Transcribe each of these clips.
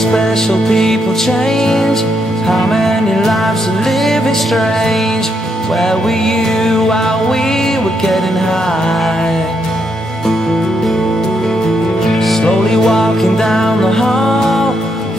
special people change? How many lives are living strange? Where were you while we were getting high? Slowly walking down the hall,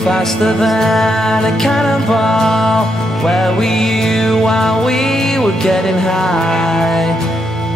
faster than a cannonball. Where were you while we were getting high?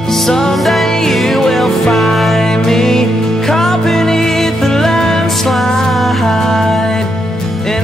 Someday you will find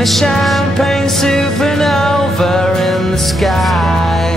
a champagne supernova in the sky.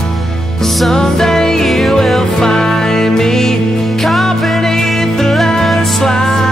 Someday you will find me caught beneath the landslide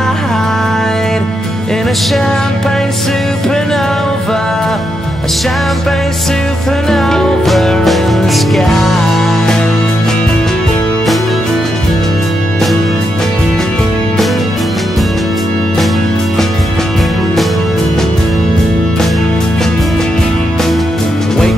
in a champagne supernova, a champagne supernova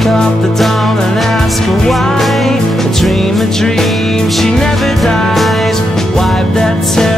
up the dawn and ask her why. A Dream a dream, she never dies. Wipe that tear.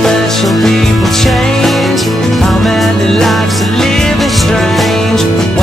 special people change. How many lives are living strange?